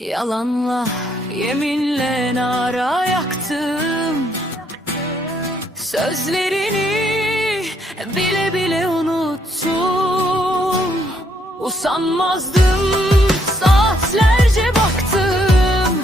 Yalanla, yeminle nara yaktım. Sözlerini bile bile unuttum. Usanmazdım saatlerce baktım.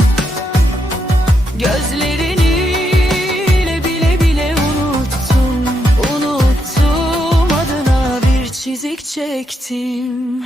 Gözlerini bile bile unuttum. Unuttum bir çizik çektim.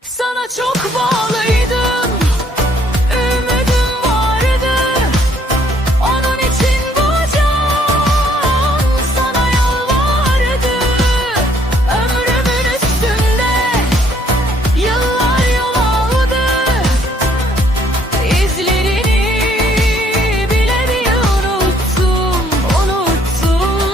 Sana çok bağlıydım.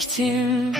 çektim.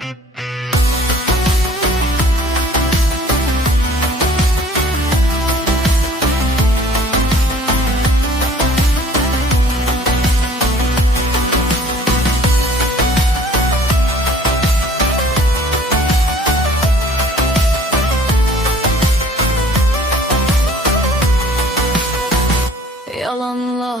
Yalanla,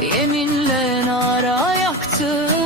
yeminle nara yaktım.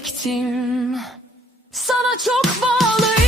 çektim. Sana çok bağlı